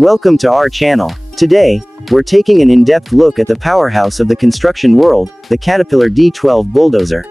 Welcome to our channel. Today, we're taking an in-depth look at the powerhouse of the construction world, the Caterpillar D12 bulldozer.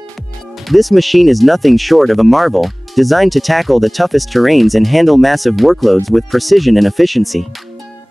This machine is nothing short of a marvel, designed to tackle the toughest terrains and handle massive workloads with precision and efficiency.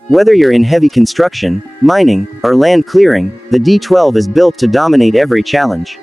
Whether you're in heavy construction, mining, or land clearing, the D12 is built to dominate every challenge.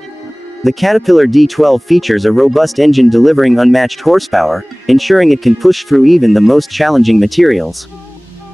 The Caterpillar D12 features a robust engine delivering unmatched horsepower, ensuring it can push through even the most challenging materials.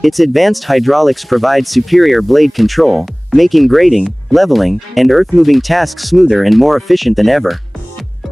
Its advanced hydraulics provide superior blade control, making grading, leveling, and earth-moving tasks smoother and more efficient than ever.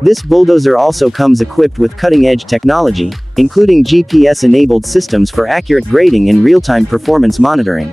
This bulldozer also comes equipped with cutting-edge technology, including GPS-enabled systems for accurate grading and real-time performance monitoring.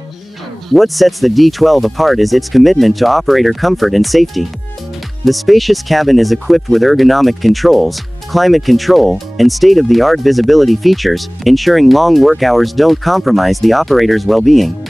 What sets the D12 apart is its commitment to operator comfort and safety. The spacious cabin is equipped with ergonomic controls, climate control, and state-of-the-art visibility features, ensuring long work hours don't compromise the operator's well-being.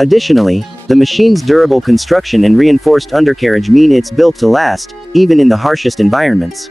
Additionally, the machine's durable construction and reinforced undercarriage mean it's built to last, even in the harshest environments.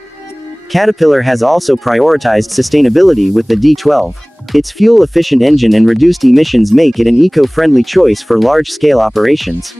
Caterpillar has also prioritized sustainability with the D12. Its fuel-efficient engine and reduced emissions make it an eco-friendly choice for large-scale operations.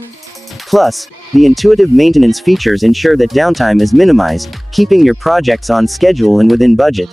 Plus, the intuitive maintenance features ensure that downtime is minimized, keeping your projects on schedule and within budget.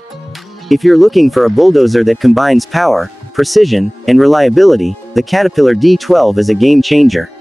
If you're looking for a bulldozer that combines power, precision, and reliability, the Caterpillar D12 is a game changer.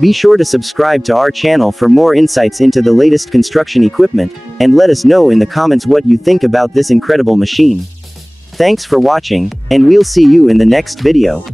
Be sure to subscribe to our channel for more insights into the latest construction equipment, and let us know in the comments what you think about this incredible machine. Thanks for watching, and we'll see you in the next video.